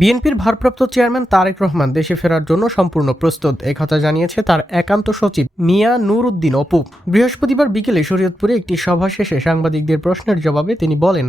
বিএনপির ভারপ্রাপ্ত চেয়ারম্যান তারেক রহমান দেশে ফেরার জন্য সম্পূর্ণ প্রস্তুত। একথা জানিয়েছে তার একান্ত সচিব মিয়া নুর উদ্দিন অপু। বৃহস্পতিবার বিকেলে শরীয়তপুরে একটি সভা শেষে সাংবাদিকদের প্রশ্নের জবাবে তিনি বলেন,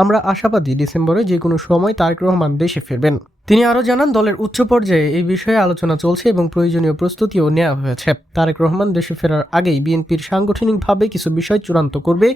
আমরা আশাবাদী ডিসেম্বরে যে কোনো সময় তারেক রহমান দেশে ফিরবেন। তিনি আরও জানান, দলের উচ্চ পর্যায়ে এই বিষয়ে আলোচনা চলছে এবং প্রয়োজনীয় প্রস্তুতিও নেওয়া হয়েছে। তারেক রহমান দেশে ফেরার আগেই বিএনপির সাংগঠনিকভাবে কিছু বিষয় চূড়ান্ত করবে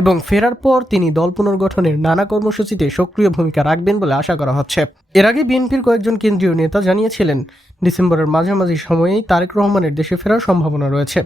এবং ফেরার পর তিনি দল পুনর্গঠনের নানা কর্মসূচিতে সক্রিয় ভূমিকা রাখবেন বলে আশা করা হচ্ছে। এর আগে বিএনপির কয়েকজন কেন্দ্রীয় নেতা জানিয়েছিলেন, ডিসেম্বরের মাঝামাঝি সময়েই তারেক রহমানের দেশে ফেরার সম্ভাবনা রয়েছে।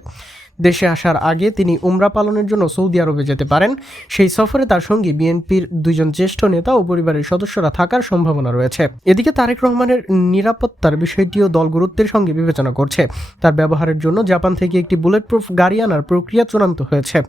দেশে আসার আগে তিনি উমরা পালনের জন্য সৌদি আরবে যেতে পারেন। সেই সফরে তার সঙ্গে বিএনপির দুজন জ্যেষ্ঠ নেতা ও পরিবারের সদস্যরা থাকার সম্ভাবনা রয়েছে। এদিকে তারেক রহমানের নিরাপত্তার বিষয়টিও দল গুরুত্বের সঙ্গে বিবেচনা করছে। তার ব্যবহারের জন্য জাপান থেকে একটি বুলেট প্রুফ গাড়ি আনার প্রক্রিয়া চূড়ান্ত হয়েছে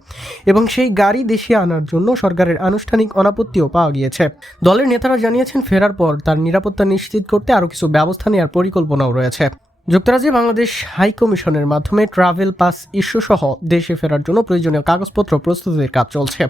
এবং সেই গাড়ি দেশে আনার জন্য সরকারের আনুষ্ঠানিক অনাপত্তিও পাওয়া গিয়েছে। দলের নেতারা জানিয়েছেন, ফেরার পর তার নিরাপত্তা নিশ্চিত করতে আরও কিছু ব্যবস্থা নেওয়ার পরিকল্পনাও রয়েছে। যুক্তরাজ্যে বাংলাদেশ হাই কমিশনের মাধ্যমে ট্রাভেল পাস ইস্যু সহ দেশে ফেরার জন্য প্রয়োজনীয় কাগজপত্র প্রস্তুতির কাজ চলছে।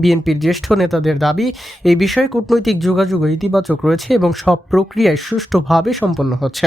বিএনপির জ্যেষ্ঠ নেতাদের দাবি, এই বিষয়ে কূটনৈতিক যোগাযোগ ইতিবাচক রয়েছে এবং সব প্রক্রিয়ায় সুষ্ঠুভাবে সম্পন্ন হচ্ছে।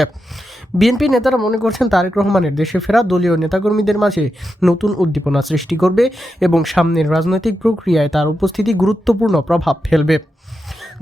বিএনপি নেতারা মনে করছেন তারেক রহমানের দেশে ফেরা দলীয় নেতাকর্মীদের মাঝে নতুন উদ্দীপনা সৃষ্টি করবে এবং সামনের রাজনৈতিক প্রক্রিয়ায় তার উপস্থিতি গুরুত্বপূর্ণ প্রভাব ফেলবে।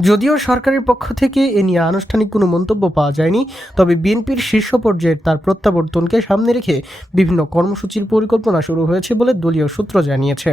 যদিও সরকারের পক্ষ থেকে এ নিয়ে আনুষ্ঠানিক কোনো মন্তব্য পাওয়া যায়নি, তবে বিএনপির শীর্ষ পর্যায়ের তার প্রত্যাবর্তনকে সামনে রেখে বিভিন্ন কর্মসূচির পরিকল্পনা শুরু হয়েছে বলে দলীয় সূত্র জানিয়েছে।